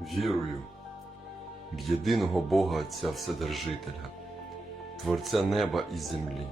Вірую в єдиного Бога Отця Вседержителя, Творця неба і землі,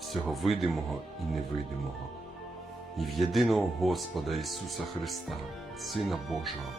всього видимого і невидимого, і в єдиного Господа Ісуса Христа, Сина Божого,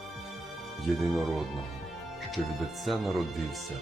єдинородного, що від Отця народився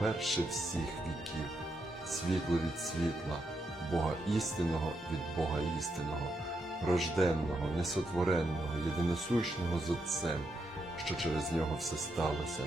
перше всіх віків, світло від світла, Бога істинного від Бога істинного, рожденного, несотвореного, єдиносущного з Отцем, що через нього все сталося.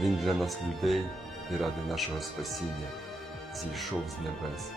Він для нас людей і ради нашого спасіння зійшов з небес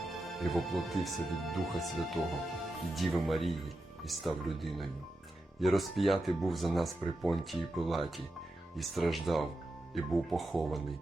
і воплотився від Духа Святого і Діви Марії і став людиною. І розп'ятий був за нас при Понтії Пилаті, і страждав, і був похований,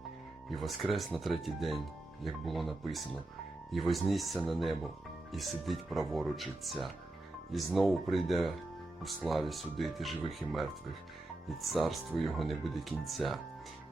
і воскрес на третій день, як було написано, і вознісся на небо, і сидить праворуч Отця, і знову прийде у славі судити живих і мертвих, і царство його не буде кінця,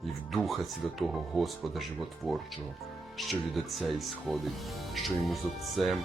і в Духа Святого Господа Животворчого, що від Отця ісходить, що йому з Отцем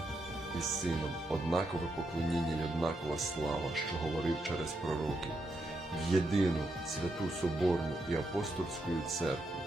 і Сином однакове поклоніння і однакова слава, що говорив через пророків, в єдину святу Соборну і апостольську церкву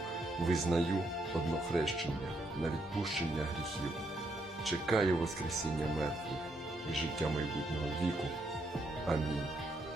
визнаю однохрещення на відпущення гріхів, чекаю Воскресіння мертвих і життя майбутнього віку. Амінь.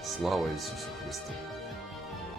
Слава Ісусу Христу!